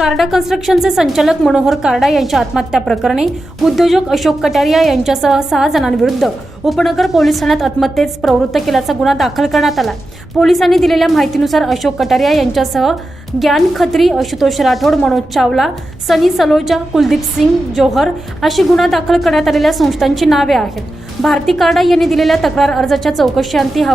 कार्डा कन्स्ट्रक्शनचे संचालक मनोहर कार्डा यांच्या आत्महत्या प्रकरणी उद्योजक अशोक कटारिया यांच्यासह सहा जणांविरुद्ध उपनगर पोलीस ठाण्यात आत्महत्येस प्रवृत्त केल्याचा गुन्हा दाखल करण्यात आला. पोलिसांनी दिलेल्या माहितीनुसार अशोक कटारिया यांच्यासह ज्ञान खत्री आशुतोष राठोड मनोज चावला सनी सलोजा कुलदीप सिंग जोहर अशी गुन्हा दाखल करण्यात आलेल्या संस्थांची नावे आहेत. भारती कार्डा यांनी दिलेल्या तक्रार अर्जाच्या चौकशीअंती हा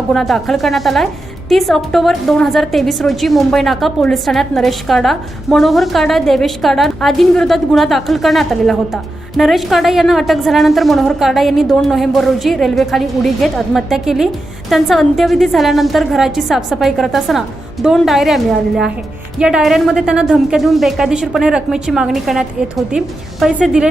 गुन्हा दाखल करण्यात आला आहे तीस ऑक्टोबर दोन हजार तेवीस रोजी मुंबई नाका पोलीस ठाण्यात नरेश काडा मनोहर काडा देवेश काडा आदींविरोधात गुन्हा दाखल करण्यात आलेला होता. नरेश काडा यांना अटक झाल्यानंतर मनोहर काडा यांनी दोन नोव्हेंबर रोजी रेल्वेखाली उडी घेत आत्महत्या केली. त्यांचा अंत्यविधी झाल्यानंतर घराची साफसफाई करत असताना दोन डायऱ्या मिळालेल्या आहे या डायऱ्यांमध्ये त्यांना धमक्या देऊन बेकायदेशीरपणे रकमेची मागणी करण्यात येत होती. पैसे दिले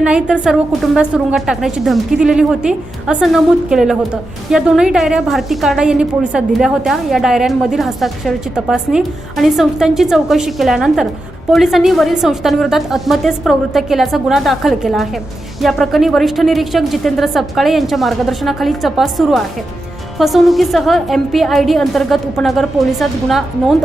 नाही तर सर्व कुटुंबास तुरुंगात टाकण्याची धमकी दिलेली होती असं नमूद केलेलं होतं. या दोनही डायऱ्या भारती कार्डा यांनी पोलिसात दिल्या होत्या. या डायऱ्यांमधील हस्ताक्षराची तपासणी आणि संस्थांची चौकशी केल्यानंतर पोलिसांनी वरील संस्थांविरोधात आत्महत्येस प्रवृत्त केल्याचा गुन्हा दाखल केला आहे. या प्रकरणी वरिष्ठ निरीक्षक जितेंद्र सपकाळे यांच्या मार्गदर्शनाखाली तपास सुरू आहे. फसवणुकीसह एम पी आय डी अंतर्गत उपनगर पोलिसात गुन्हा नोंद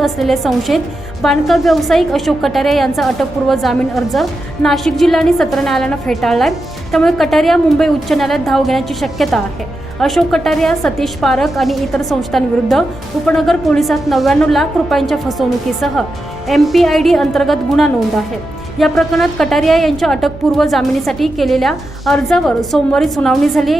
असलेले संशयित बांधकाम व्यावसायिक अशोक कटारिया यांचा अटकपूर्व जामीन अर्ज नाशिक जिल्हा आणि सत्र न्यायालयानं फेटाळलाय. त्यामुळे कटारिया मुंबई उच्च न्यायालयात धाव घेण्याची शक्यता आहे. अशोक कटारिया सतीश पारक आणि इतर संस्थांविरुद्ध उपनगर पोलिसात नव्याण्णव लाख रुपयांच्या फसवणुकीसह एम पी आय डी अंतर्गत गुन्हा नोंद आहे. या प्रकरणात कटारिया यांच्या अटकपूर्व जामिनीसाठी केलेल्या अर्जावर सोमवारी सुनावणी झाली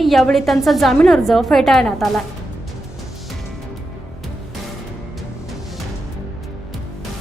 यावेळी त्यांचा जामीन अर्ज फेटाळण्यात आला